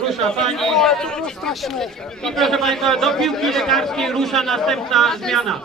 Rusza pani. I proszę Państwa, do piłki lekarskiej rusza następna zmiana.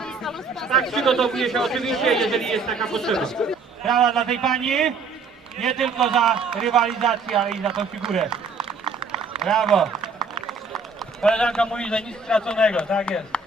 Tak przygotowuje się oczywiście, jeżeli jest taka potrzeba. Brawa dla tej pani. Nie tylko za rywalizację, ale i za tą figurę. Brawo. Koleżanka mówi, że nic straconego, tak jest.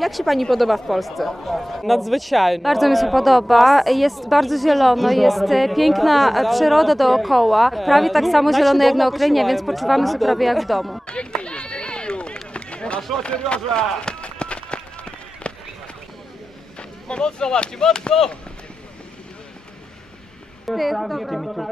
Jak się Pani podoba w Polsce? Nadzwyczajnie. Bardzo mi się podoba. Jest bardzo zielono, jest e, piękna przyroda dookoła. Prawie tak samo zielono jak na Ukrainie, więc poczuwamy się prawie jak w domu. Mocno łapcie, mocno!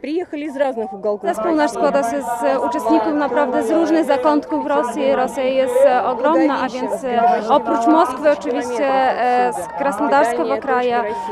Приехали из разных уголков. Zespół nasz składa się z e, uczestników naprawdę z różnych zakątków Rosji. Rosja jest e, ogromna, a więc e, oprócz Moskwy oczywiście e, z Krasnodarskiego kraju,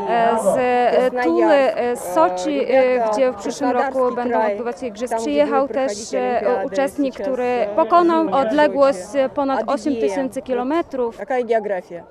e, z e, Tuły, e, z Soczi, e, gdzie w przyszłym roku będą odbywać się igrzyska. Przyjechał też e, uczestnik, który pokonał odległość e, ponad 8 tysięcy kilometrów. Какая география?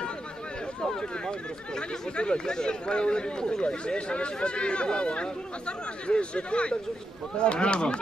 Brawo.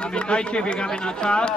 Pamiętajcie, biegamy na czas.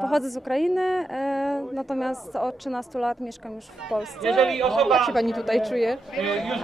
Pochodzę z Ukrainy, e, natomiast od 13 lat mieszkam już w Polsce. Jeżeli osoba Jak się Pani tutaj czuje?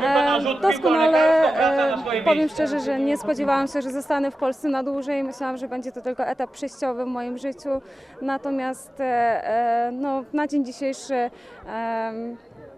e, E, Doskonale. E, powiem szczerze, że nie spodziewałam się, że zostanę w Polsce na dłużej. Myślałam, że będzie to tylko etap przejściowy w moim życiu. Natomiast no, na dzień dzisiejszy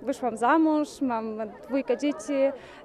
wyszłam za mąż, mam dwójkę dzieci,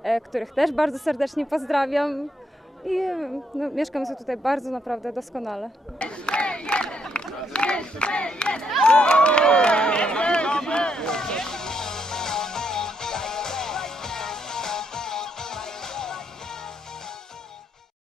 e, których też bardzo serdecznie pozdrawiam i no, mieszkam sobie tutaj bardzo naprawdę doskonale. Jeszcze jeden! Jeszcze jeden!